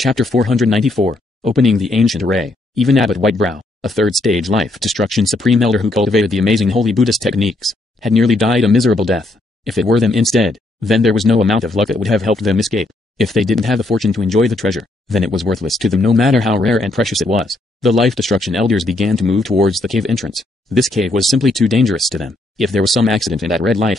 Chapter 494 Opening the Ancient Array. Even Abbot Whitebrow, a third stage life destruction supreme elder who cultivated the amazing holy Buddhist techniques, had nearly died a miserable death. If it were them instead, then there was no amount of luck that would have helped them escape. If they didn't have the fortune to enjoy the treasure, then it was worthless to them no matter how rare and precious it was. The life destruction elders began to move towards the cave entrance. This cave was simply too dangerous to them. If there was some accident and that red light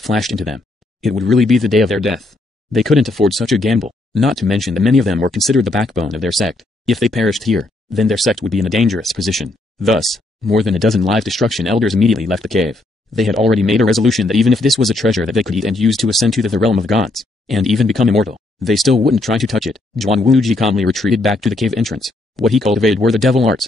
flashed into them, it would really be the day of their death. They couldn't afford such a gamble, not to mention that many of them were considered the backbone of their sect. If they perished here, then their sect would be in a dangerous position. Thus, more than a dozen life destruction elders immediately left the cave. They had already made a resolution that even if this was a treasure that they could eat and use to ascend to the realm of gods, and even become immortal, they still wouldn't try to touch it. Zhuan Wuji calmly retreated back to the cave entrance. What he cultivated were the devil arts.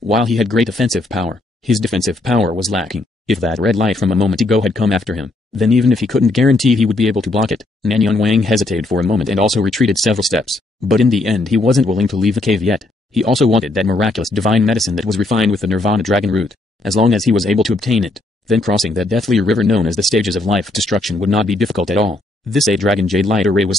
While he had great offensive power, his defensive power was lacking. If that red light from a moment ago had come after him, then even if he couldn't guarantee he would be able to block it, Nanyang Wang hesitated for a moment and also retreated several steps. But in the end he wasn't willing to leave the cave yet. He also wanted that miraculous divine medicine that was refined with the Nirvana dragon root. As long as he was able to obtain it, then crossing that deathly river known as the stages of life destruction would not be difficult at all. This 8 Dragon Jade Light Array was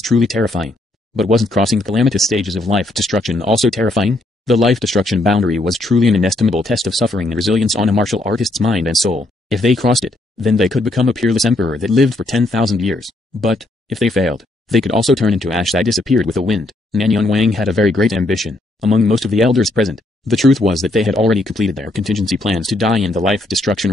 truly terrifying. But wasn't crossing the calamitous stages of life destruction also terrifying? The life destruction boundary was truly an inestimable test of suffering and resilience on a martial artist's mind and soul. If they crossed it, then they could become a peerless emperor that lived for 10,000 years. But, if they failed, they could also turn into ash that disappeared with the wind. Nanyang Wang had a very great ambition. Among most of the elders present, the truth was that they had already completed their contingency plans to die in the life destruction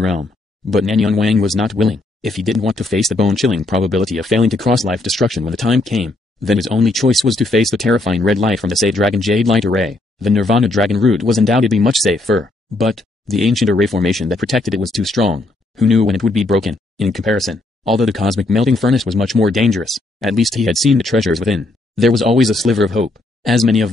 realm. But Nanyang Wang was not willing. If he didn't want to face the bone-chilling probability of failing to cross life destruction when the time came, then his only choice was to face the terrifying red light from the Say Dragon Jade Light Array. The Nirvana Dragon Root was undoubtedly much safer, but, the ancient array formation that protected it was too strong. Who knew when it would be broken? In comparison, although the cosmic melting furnace was much more dangerous, at least he had seen the treasures within. There was always a sliver of hope. As many of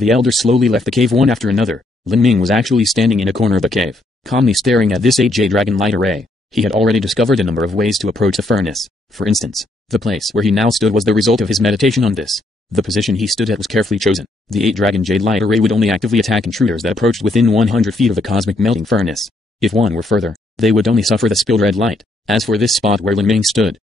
the elders slowly left the cave one after another, Lin Ming was actually standing in a corner of the cave, calmly staring at this 8J Dragon Light Array. He had already discovered a number of ways to approach the furnace. For instance, the place where he now stood was the result of his meditation on this. The position he stood at was carefully chosen. The 8 Dragon Jade Light Array would only actively attack intruders that approached within 100 feet of the cosmic melting furnace. If one were further, they would only suffer the spilled red light. As for this spot where Lin Ming stood,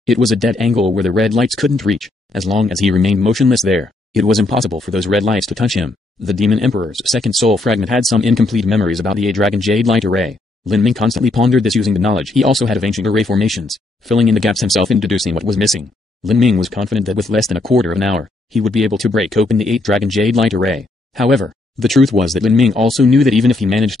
it was a dead angle where the red lights couldn't reach. As long as he remained motionless there, it was impossible for those red lights to touch him. The Demon Emperor's second soul fragment had some incomplete memories about the 8 Dragon Jade Light Array. Lin Ming constantly pondered this using the knowledge he also had of ancient array formations, filling in the gaps himself and deducing what was missing. Lin Ming was confident that with less than a quarter of an hour, he would be able to break open the 8 Dragon Jade Light Array. However, the truth was that Lin Ming also knew that even if he managed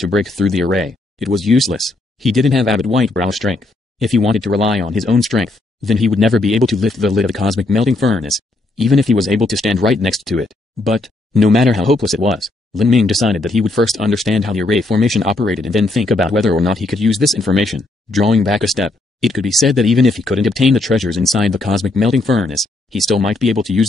to break through the array, it was useless. He didn't have Abbot Whitebrow strength. If he wanted to rely on his own strength, then he would never be able to lift the lid of the cosmic melting furnace, even if he was able to stand right next to it. But, no matter how hopeless it was, Lin Ming decided that he would first understand how the array formation operated and then think about whether or not he could use this information. Drawing back a step, it could be said that even if he couldn't obtain the treasures inside the cosmic melting furnace, he still might be able to use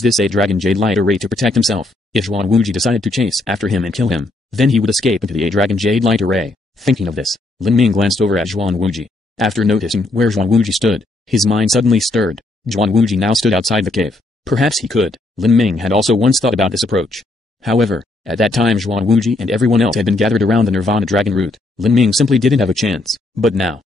this 8 Dragon Jade Light Array to protect himself. If Zhuan Wuji decided to chase after him and kill him, then he would escape into the 8 Dragon Jade Light Array. Thinking of this, Lin Ming glanced over at Zhuan Wuji. After noticing where Zhuan Wuji stood, his mind suddenly stirred. Zhuan Wuji now stood outside the cave. Perhaps he could. Lin Ming had also once thought about this approach. However, at that time Zhuan Wuji and everyone else had been gathered around the Nirvana Dragon Root. Lin Ming simply didn't have a chance. But now,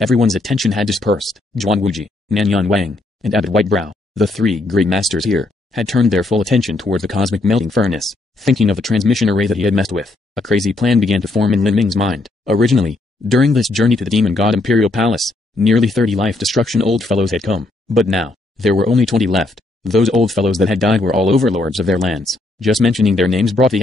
everyone's attention had dispersed. Zhuan Wuji, Nanyang Wang, and Abbot Whitebrow, the three great masters here, had turned their full attention toward the cosmic melting furnace. Thinking of the transmission array that he had messed with, a crazy plan began to form in Lin Ming's mind. Originally, during this journey to the Demon God Imperial Palace, nearly 30 life destruction old fellows had come. But now, there were only 20 left. Those old fellows that had died were all overlords of their lands. Just mentioning their names brought the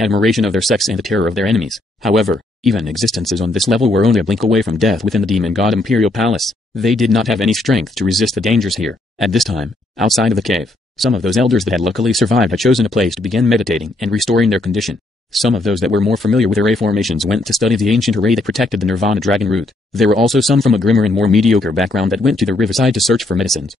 admiration of their sex and the terror of their enemies. However, even existences on this level were only a blink away from death within the demon god imperial palace. They did not have any strength to resist the dangers here. At this time, outside of the cave, some of those elders that had luckily survived had chosen a place to begin meditating and restoring their condition. Some of those that were more familiar with array formations went to study the ancient array that protected the Nirvana dragon root. There were also some from a grimmer and more mediocre background that went to the riverside to search for medicines,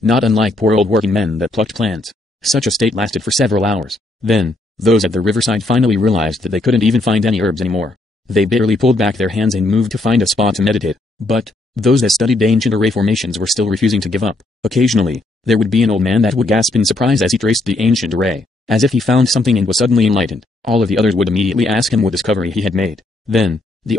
not unlike poor old working men that plucked plants. Such a state lasted for several hours. Then, those at the riverside finally realized that they couldn't even find any herbs anymore. They barely pulled back their hands and moved to find a spot to meditate. But, those that studied ancient array formations were still refusing to give up. Occasionally, there would be an old man that would gasp in surprise as he traced the ancient array, as if he found something and was suddenly enlightened. All of the others would immediately ask him what discovery he had made. Then, the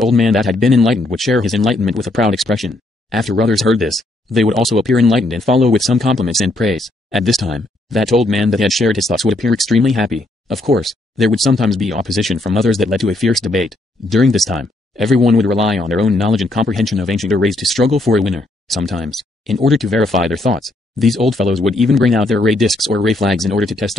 old man that had been enlightened would share his enlightenment with a proud expression. After others heard this, they would also appear enlightened and follow with some compliments and praise. At this time, that old man that had shared his thoughts would appear extremely happy. Of course, There would sometimes be opposition from others that led to a fierce debate. During this time, everyone would rely on their own knowledge and comprehension of ancient arrays to struggle for a winner. Sometimes, in order to verify their thoughts, these old fellows would even bring out their array discs or array flags in order to test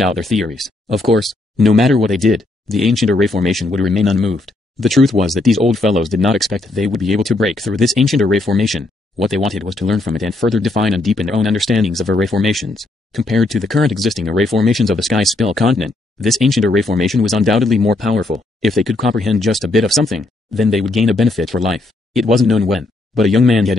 out their theories. Of course, no matter what they did, the ancient array formation would remain unmoved. The truth was that these old fellows did not expect they would be able to break through this ancient array formation. What they wanted was to learn from it and further define and deepen their own understandings of array formations. Compared to the current existing array formations of the Sky Spill continent, this ancient array formation was undoubtedly more powerful. If they could comprehend just a bit of something, then they would gain a benefit for life. It wasn't known when, but a young man had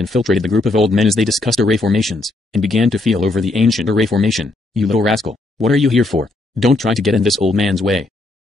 infiltrated the group of old men as they discussed array formations, and began to feel over the ancient array formation. You little rascal, what are you here for? Don't try to get in this old man's way.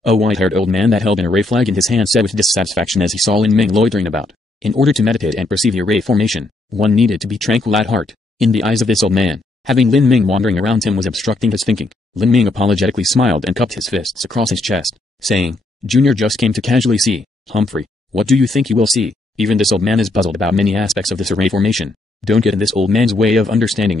A white-haired old man that held an array flag in his hand said with dissatisfaction as he saw Lin Ming loitering about. In order to meditate and perceive the array formation, one needed to be tranquil at heart. In the eyes of this old man, having Lin Ming wandering around him was obstructing his thinking. Lin Ming apologetically smiled and cupped his fists across his chest, saying, Junior just came to casually see. Humphrey, what do you think you will see? Even this old man is puzzled about many aspects of this array formation. Don't get in this old man's way of understanding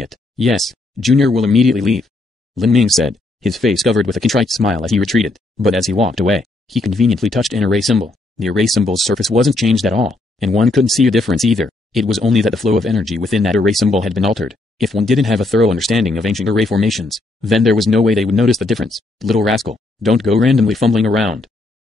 it. Yes, Junior will immediately leave. Lin Ming said, his face covered with a contrite smile as he retreated, but as he walked away, he conveniently touched an array symbol. The array symbol's surface wasn't changed at all, and one couldn't see a difference either. It was only that the flow of energy within that array symbol had been altered. If one didn't have a thorough understanding of ancient array formations, then there was no way they would notice the difference. Little rascal, don't go randomly fumbling around.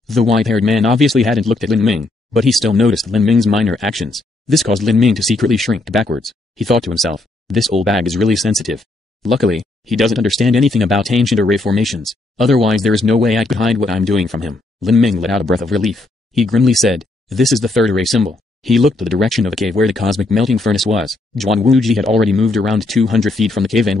The white-haired man obviously hadn't looked at Lin Ming, but he still noticed Lin Ming's minor actions. This caused Lin Ming to secretly shrink backwards. He thought to himself, this old bag is really sensitive. Luckily, he doesn't understand anything about ancient array formations. Otherwise there is no way I could hide what I'm doing from him. Lin Ming let out a breath of relief. He grimly said, this is the third array symbol. He looked the direction of the cave where the cosmic melting furnace was. Zhuan Wuji had already moved around 200 feet from the cave and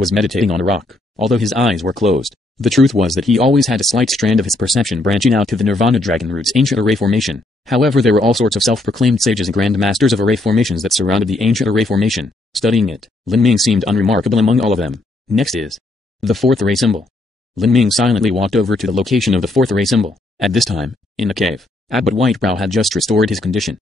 was meditating on a rock, although his eyes were closed. The truth was that he always had a slight strand of his perception branching out to the Nirvana Dragon Root's ancient array formation. However there were all sorts of self-proclaimed sages and grand masters of array formations that surrounded the ancient array formation. Studying it, Lin Ming seemed unremarkable among all of them. Next is the fourth array symbol. Lin Ming silently walked over to the location of the fourth array symbol. At this time, in the cave, Abbot Whitebrow had just restored his condition.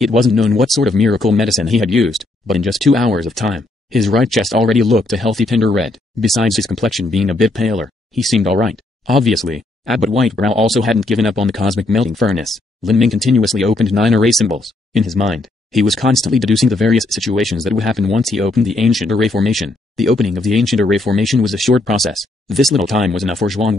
It wasn't known what sort of miracle medicine he had used, but in just two hours of time, his right chest already looked a healthy tender red. Besides his complexion being a bit paler, he seemed alright. Obviously, Abbot Whitebrow also hadn't given up on the cosmic melting furnace. Lin Ming continuously opened nine array symbols. In his mind, he was constantly deducing the various situations that would happen once he opened the ancient array formation. The opening of the ancient array formation was a short process. This little time was enough for Zhuan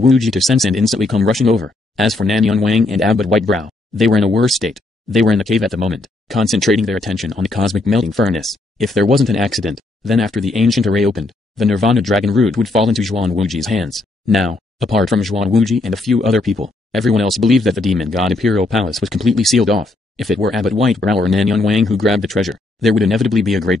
Wuji to sense and instantly come rushing over. As for Nan Wang and Abbot Whitebrow, they were in a worse state. They were in the cave at the moment, concentrating their attention on the cosmic melting furnace. If there wasn't an accident, then after the ancient array opened, the Nirvana Dragon Root would fall into Zhuan Wuji's hands. Now, apart from Zhuan Wuji and a few other people, everyone else believed that the Demon God Imperial Palace was completely sealed off. If it were Abbot Whitebrow or Nan Wang who grabbed the treasure, there would inevitably be a great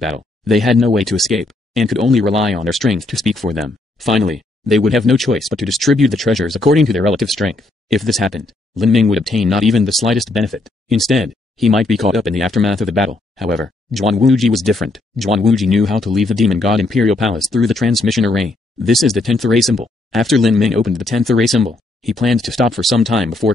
battle. They had no way to escape, and could only rely on their strength to speak for them. Finally, they would have no choice but to distribute the treasures according to their relative strength. If this happened, Lin Ming would obtain not even the slightest benefit. Instead, he might be caught up in the aftermath of the battle. However, Zhuan Wuji was different. Zhuan Wuji knew how to leave the demon god Imperial Palace through the transmission array. This is the 10th array symbol. After Lin Ming opened the 10th array symbol, he planned to stop for some time before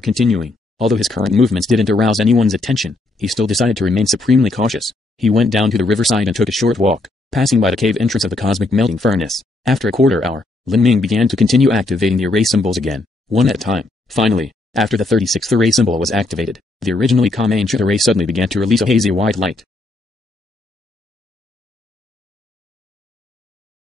continuing. Although his current movements didn't arouse anyone's attention, he still decided to remain supremely cautious. He went down to the riverside and took a short walk, passing by the cave entrance of the cosmic melting furnace. After a quarter hour, Lin Ming began to continue activating the array symbols again, one at a time. Finally, after the 36th array symbol was activated, the originally calm ancient array suddenly began to release a hazy white light.